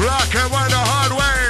Rock and run the hard way.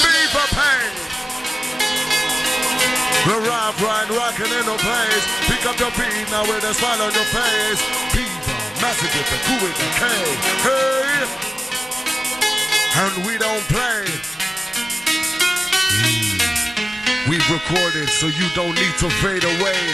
Beaver pain. The rock, ride, rocking in the place. Pick up your beat now with a smile on your face. Beaver, massive with the cool with the K. Hey. And we don't play. Mm. We've recorded so you don't need to fade away.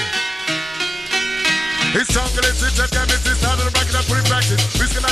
It's jungle, it's a chemist, it's out of the bracket, I put in practice. Risk and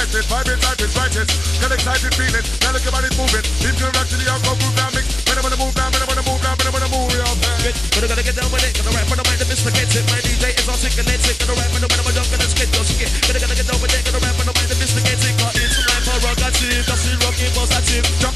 it. Get excited, feel it. Now look about it, move it. If you're actually out, go move down, mix. When I wanna move down, when I wanna move down, when I wanna move down. Good, I gotta get down with it. Gonna rap on the mic, the miss it. My DJ is articulated. Gonna rap on the mic, I'm gonna skip your gotta get down with it. Gonna rap on the mic, the miss it. Got into my power, got it. That's it, rocking, what's?